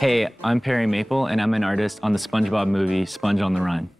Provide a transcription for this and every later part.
Hey, I'm Perry Maple, and I'm an artist on the SpongeBob movie, Sponge on the Run.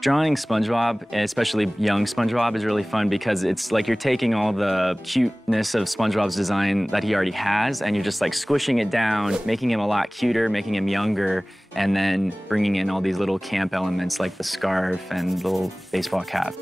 Drawing SpongeBob, especially young SpongeBob, is really fun because it's like you're taking all the cuteness of SpongeBob's design that he already has and you're just like squishing it down, making him a lot cuter, making him younger, and then bringing in all these little camp elements like the scarf and the little baseball cap.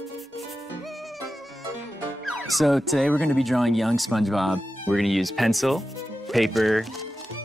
So today we're gonna be drawing young SpongeBob. We're gonna use pencil, paper,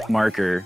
marker,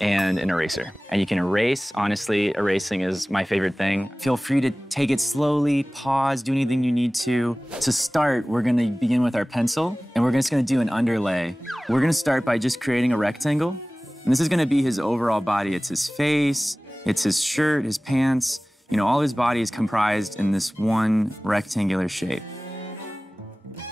and an eraser. And you can erase. Honestly, erasing is my favorite thing. Feel free to take it slowly, pause, do anything you need to. To start, we're gonna begin with our pencil, and we're just gonna do an underlay. We're gonna start by just creating a rectangle. And this is gonna be his overall body. It's his face, it's his shirt, his pants. You know, all his body is comprised in this one rectangular shape.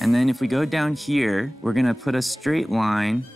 And then if we go down here, we're gonna put a straight line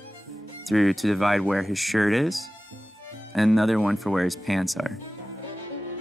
through to divide where his shirt is, and another one for where his pants are.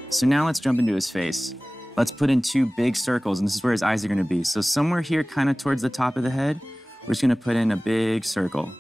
So now let's jump into his face. Let's put in two big circles, and this is where his eyes are gonna be. So somewhere here, kind of towards the top of the head, we're just gonna put in a big circle.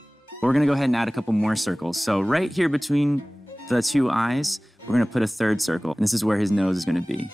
We're gonna go ahead and add a couple more circles. So right here between the two eyes, we're gonna put a third circle, and this is where his nose is gonna be.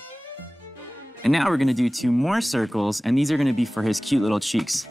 And now we're gonna do two more circles, and these are gonna be for his cute little cheeks.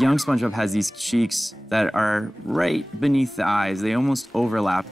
Young SpongeBob has these cheeks that are right beneath the eyes. They almost overlap.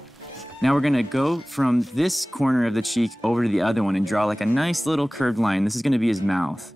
Now we're gonna go from this corner of the cheek over to the other one and draw like a nice little curved line. This is gonna be his mouth.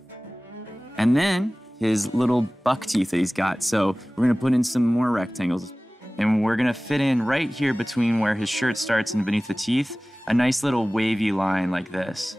And then his little buck teeth that he's got. So we're gonna put in some more rectangles. And we're gonna fit in right here between where his shirt starts and beneath the teeth, a nice little wavy line like this.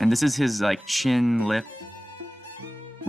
And this is his like chin lip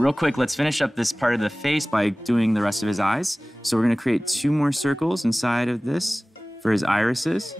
Real quick, let's finish up this part of the face by doing the rest of his eyes. So we're gonna create two more circles inside of this for his irises.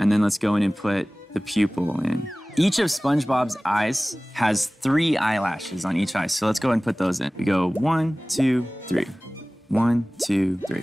And then let's go in and put the pupil in. Each of SpongeBob's eyes has three eyelashes on each eye. So let's go and put those in. We go one, two, three. One, two, three.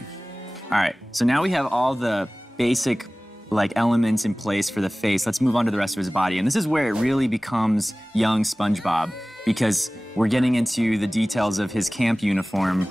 All right, so now we have all the basic like elements in place for the face. Let's move on to the rest of his body. And this is where it really becomes young SpongeBob because we're getting into the details of his camp uniform.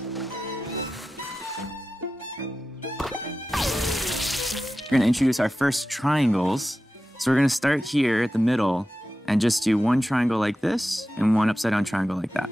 We're gonna introduce our first triangles. So we're gonna start here at the middle and just do one triangle like this and one upside down triangle like that.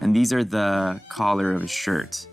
And these are the collar of his shirt.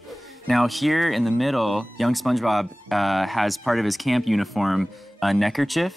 Now here in the middle, young SpongeBob uh, has part of his camp uniform a neckerchief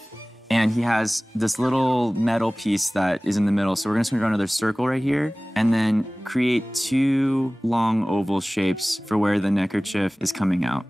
and he has this little metal piece that is in the middle. So we're gonna draw another circle right here and then create two long oval shapes for where the neckerchief is coming out.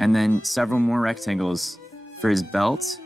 And then several more rectangles for his belt.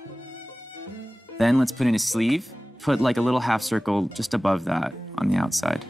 Then let's put in his sleeve. Put like a little half circle just above that on the outside.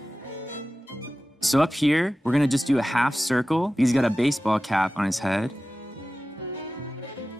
So up here, we're gonna just do a half circle. He's got a baseball cap on his head.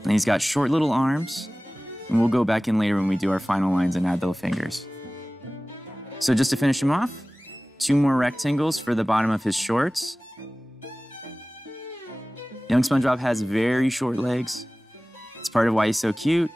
And he's got short little arms. And we'll go back in later when we do our final lines and add little fingers. So just to finish him off, two more rectangles for the bottom of his shorts. Young SpongeBob has very short legs. It's part of why he's so cute.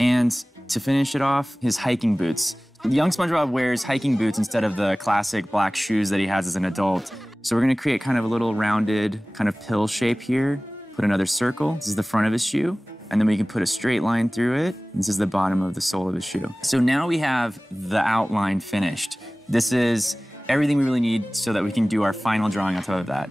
And to finish it off, his hiking boots. Young SpongeBob wears hiking boots instead of the classic black shoes that he has as an adult. So we're gonna create kind of a little rounded kind of pill shape here. Put another circle. This is the front of his shoe and then we can put a straight line through it. This is the bottom of the sole of his shoe. So now we have the outline finished. This is everything we really need so that we can do our final drawing on top of that.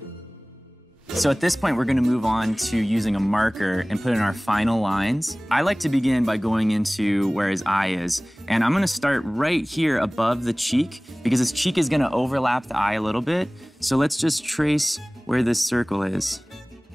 So at this point, we're gonna move on to using a marker and put in our final lines. I like to begin by going into where his eye is. And I'm gonna start right here above the cheek because his cheek is gonna overlap the eye a little bit. So let's just trace where this circle is.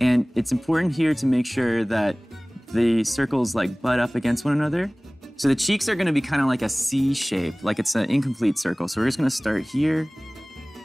And it's important here to make sure that the circles like butt up against one another. So the cheeks are gonna be kind of like a C shape, like it's an incomplete circle. So we're just gonna start here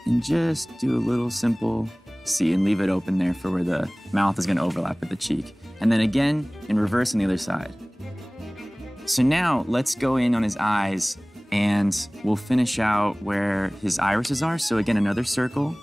and just do a little simple C and leave it open there for where the mouth is gonna overlap with the cheek. And then again, in reverse on the other side. So now let's go in on his eyes and we'll finish out where his irises are. So again, another circle.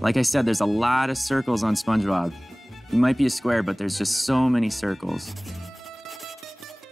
Like I said, there's a lot of circles on SpongeBob. It might be a square, but there's just so many circles.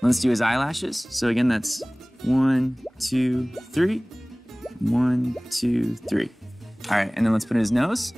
Let's do his eyelashes. So again, that's one, two, three. One, two, three. All right, and then let's put in his nose.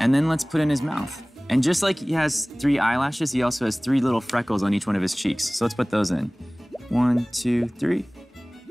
And then let's put in his mouth. And just like he has three eyelashes, he also has three little freckles on each one of his cheeks. So let's put those in. One, two, three.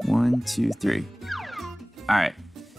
One, two, three. All right,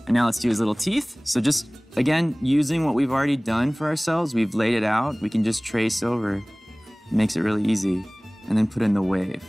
and now let's do his little teeth. So just, again, using what we've already done for ourselves, we've laid it out, we can just trace over. It makes it really easy. And then put in the wave.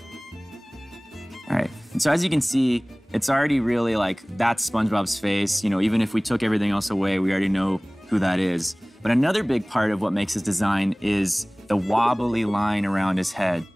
All right, and so as you can see, it's already really like, that's SpongeBob's face. You know, even if we took everything else away, we already know who that is. But another big part of what makes his design is the wobbly line around his head.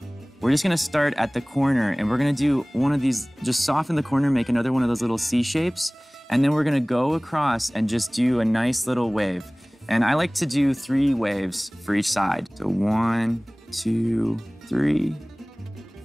We're just gonna start at the corner and we're gonna do one of these, just soften the corner, make another one of those little C shapes. And then we're gonna go across and just do a nice little wave. And I like to do three waves for each side. So one, two, three,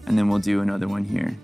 and then we'll do another one here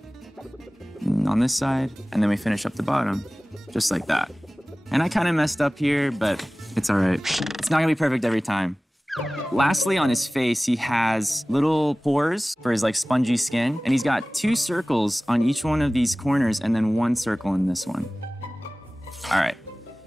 on this side, and then we finish up the bottom, just like that. And I kind of messed up here, but it's all right. It's not gonna be perfect every time. Lastly, on his face, he has little pores for his like spongy skin, and he's got two circles on each one of these corners and then one circle in this one. All right,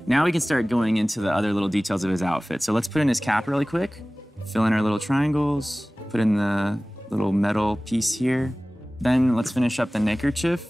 now we can start going into the other little details of his outfit. So let's put in his cap really quick, fill in our little triangles, put in the little metal piece here. Then let's finish up the neckerchief.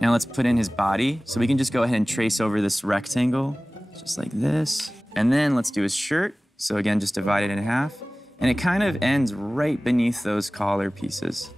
Now let's put in his body. So we can just go ahead and trace over this rectangle, just like this. And then let's do his shirt. So again, just divide it in half. And it kind of ends right beneath those collar pieces.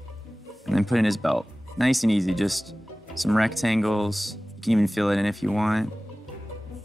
And then put in his belt. Nice and easy, just some rectangles. You can even fill it in if you want.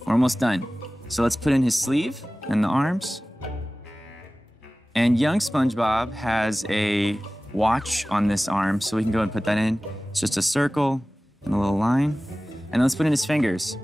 We're almost done. So let's put in his sleeve and the arms. And young SpongeBob has a watch on this arm, so we can go and put that in. It's just a circle and a little line. And let's put in his fingers.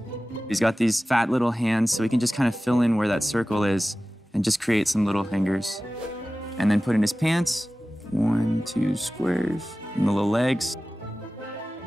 He's got these fat little hands, so we can just kind of fill in where that circle is and just create some little fingers. And then put in his pants. One, two squares. And the little legs.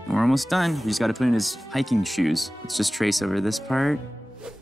And we're almost done. We just got to put in his hiking shoes. Let's just trace over this part.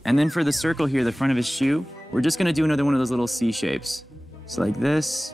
And then for the circle here, the front of his shoe, we're just going to do another one of those little C shapes. So like this,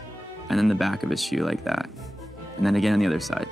and then the back of his shoe like that. And then again on the other side.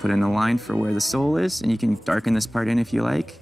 Put in the line for where the sole is, and you can darken this part in if you like.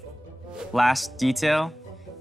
Last detail,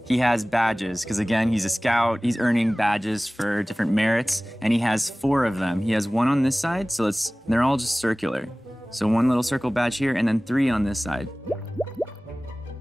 he has badges, because again, he's a scout, he's earning badges for different merits, and he has four of them. He has one on this side, so it's, they're all just circular. So one little circle badge here, and then three on this side.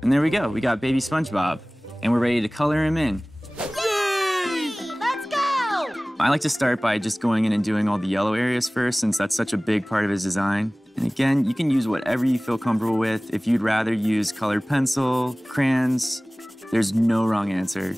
And there we go, we got baby SpongeBob, and we're ready to color him in. Let's go! I like to start by just going in and doing all the yellow areas first since that's such a big part of his design. And again, you can use whatever you feel comfortable with. If you'd rather use colored pencil, crayons, there's no wrong answer.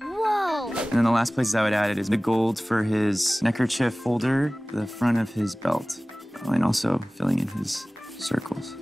Whoa! And then the last places I would add it is the gold for his neckerchief holder, the front of his belt, oh, and also filling in his circles.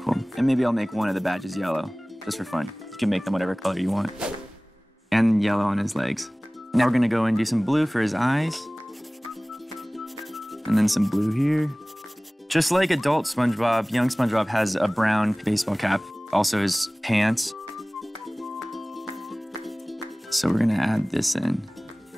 Cool. And maybe I'll make one of the badges yellow, just for fun. You can make them whatever color you want. And yellow on his legs. Now we're gonna go and do some blue for his eyes. And then some blue here. Just like adult SpongeBob, young SpongeBob has a brown baseball cap. Also his pants. So we're gonna add this in.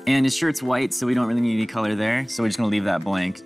And his shirt's white, so we don't really need any color there. So we're just gonna leave that blank.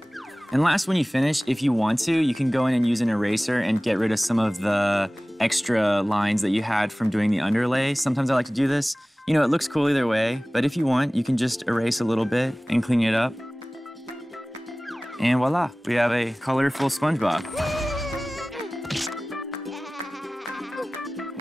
And last, when you finish, if you want to, you can go in and use an eraser and get rid of some of the extra lines that you had from doing the underlay. Sometimes I like to do this. You know, it looks cool either way, but if you want, you can just erase a little bit and clean it up. And voila, we have a colorful SpongeBob.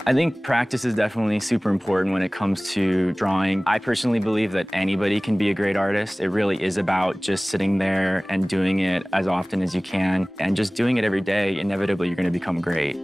I think practice is definitely super important when it comes to drawing. I personally believe that anybody can be a great artist. It really is about just sitting there and doing it as often as you can and just doing it every day. Inevitably, you're going to become great.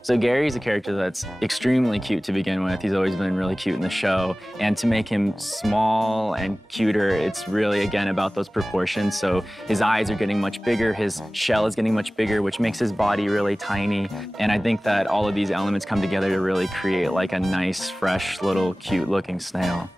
So Gary's a character that's extremely cute to begin with. He's always been really cute in the show. And to make him small and cuter, it's really, again, about those proportions. So his eyes are getting much bigger, his shell is getting much bigger, which makes his body really tiny. And I think that all of these elements come together to really create like a nice, fresh, little, cute looking snail.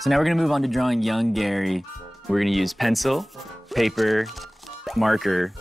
So now we're gonna move on to drawing young Gary. We're gonna use pencil, paper, marker,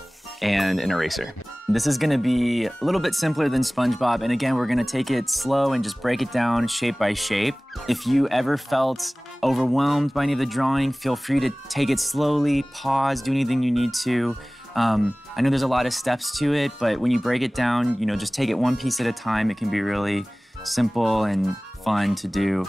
and an eraser. This is gonna be a little bit simpler than SpongeBob, and again, we're gonna take it slow and just break it down shape by shape. If you ever felt overwhelmed by any of the drawing, feel free to take it slowly, pause, do anything you need to. Um, I know there's a lot of steps to it, but when you break it down, you know, just take it one piece at a time. It can be really simple and fun to do.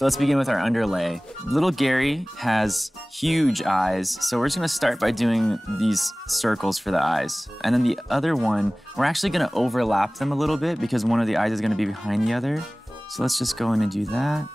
So let's begin with our underlay. Little Gary has huge eyes, so we're just gonna start by doing these circles for the eyes. And then the other one, we're actually gonna overlap them a little bit because one of the eyes is gonna be behind the other. So let's just go in and do that.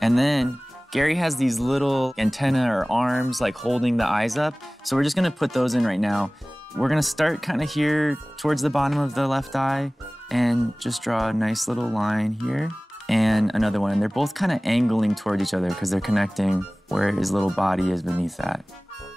And then Gary has these little antenna or arms like holding the eyes up. So we're just gonna put those in right now. We're gonna start kind of here towards the bottom of the left eye and just draw a nice little line here and another one. And they're both kind of angling toward each other because they're connecting where his little body is beneath that.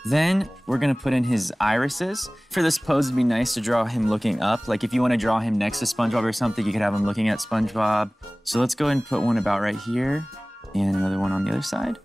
Then we're gonna put in his irises. For this pose, it'd be nice to draw him looking up. Like if you wanna draw him next to SpongeBob or something, you could have him looking at SpongeBob. So let's go ahead and put one about right here and another one on the other side.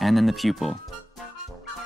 And then the pupil.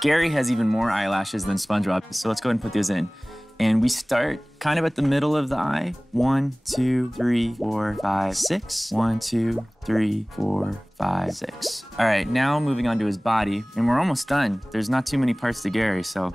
Gary has even more eyelashes than SpongeBob, so let's go ahead and put those in. And we start kind of at the middle of the eye. One, two, three, four, five, six. One, two, three, four, five, six. All right, now moving on to his body, and we're almost done. There's not too many parts to Gary, so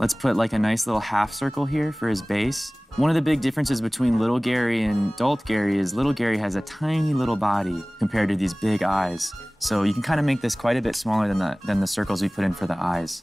let's put like a nice little half circle here for his base. One of the big differences between little Gary and adult Gary is little Gary has a tiny little body compared to these big eyes. So you can kind of make this quite a bit smaller than the, than the circles we put in for the eyes.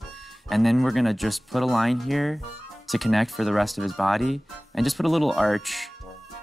And then we're gonna just put a line here to connect for the rest of his body and just put a little arch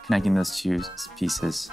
connecting those two pieces.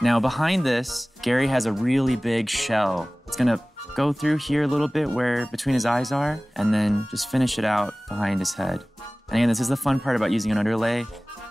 Now behind this, Gary has a really big shell. It's gonna go through here a little bit where between his eyes are and then just finish it out behind his head. And again, this is the fun part about using an underlay.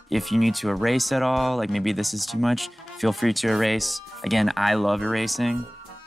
If you need to erase at all, like maybe this is too much, feel free to erase. Again, I love erasing.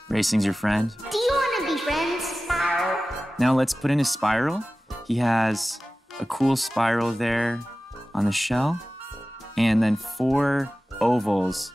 Erasing's your friend. Do you want to be friends? Now let's put in his spiral. He has a cool spiral there on the shell, and then four ovals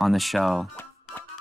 on the shell.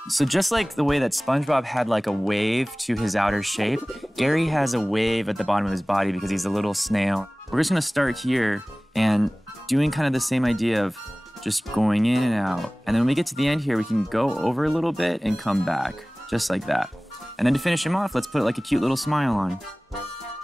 So just like the way that SpongeBob had like a wave to his outer shape, Gary has a wave at the bottom of his body because he's a little snail. We're just gonna start here and doing kind of the same idea of just going in and out. And then when we get to the end here, we can go over a little bit and come back, just like that. And then to finish him off, let's put like a cute little smile on.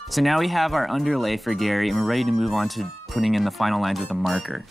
So now we have our underlay for Gary and we're ready to move on to putting in the final lines with a marker.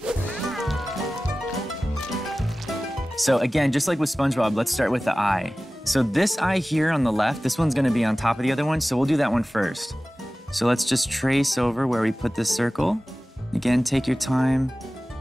So again, just like with SpongeBob, let's start with the eye. So this eye here on the left, this one's gonna be on top of the other one, so we'll do that one first. So let's just trace over where we put this circle. Again, take your time.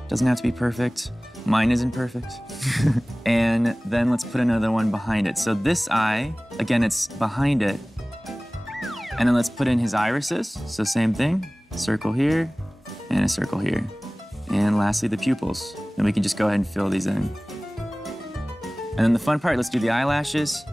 Doesn't have to be perfect. Mine isn't perfect. and then let's put another one behind it. So this eye, again, it's behind it, and then let's put in his irises. So same thing, circle here and a circle here. And lastly, the pupils. And we can just go ahead and fill these in. And then the fun part, let's do the eyelashes.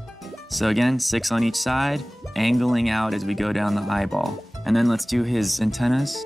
So again, six on each side, angling out as we go down the eyeball. And then let's do his antennas.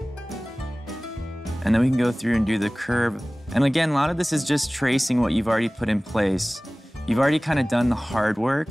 And then we can go through and do the curve. And again, a lot of this is just tracing what you've already put in place. You've already kind of done the hard work,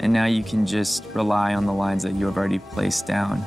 and now you can just rely on the lines that you have already placed down.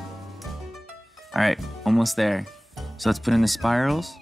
All right, almost there. So let's put in the spirals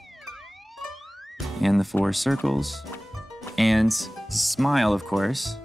and the four circles and smile, of course.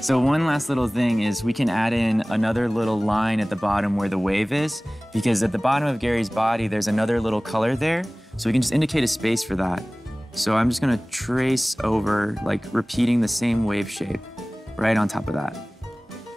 So one last little thing is we can add in another little line at the bottom where the wave is, because at the bottom of Gary's body, there's another little color there. So we can just indicate a space for that. So I'm just gonna trace over, like repeating the same wave shape right on top of that.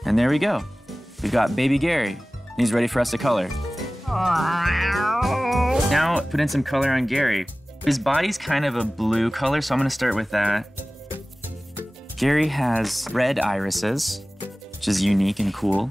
And there we go. We've got baby Gary. He's ready for us to color. Now put in some color on Gary. His body's kind of a blue color, so I'm gonna start with that. Gary has red irises, which is unique and cool.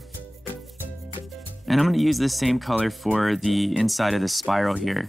And I'm gonna use the same color for the inside of the spiral here.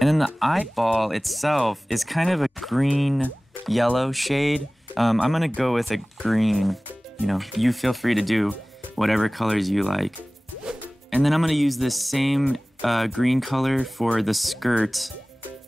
And then the eyeball itself is kind of a green yellow shade. Um, I'm gonna go with a green. You know, you feel free to do whatever colors you like. And then I'm gonna use this same uh, green color for the skirt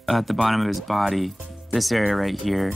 at the bottom of his body, this area right here.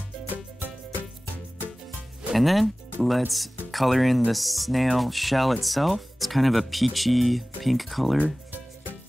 And then let's color in the snail shell itself. It's kind of a peachy pink color.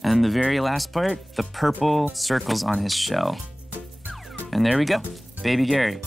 And the very last part, the purple circles on his shell. And there we go, baby Gary.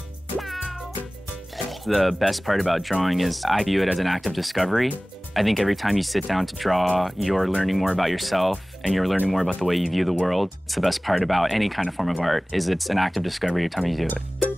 The best part about drawing is I view it as an act of discovery. I think every time you sit down to draw, you're learning more about yourself and you're learning more about the way you view the world. It's the best part about any kind of form of art is it's an act of discovery every time you do it.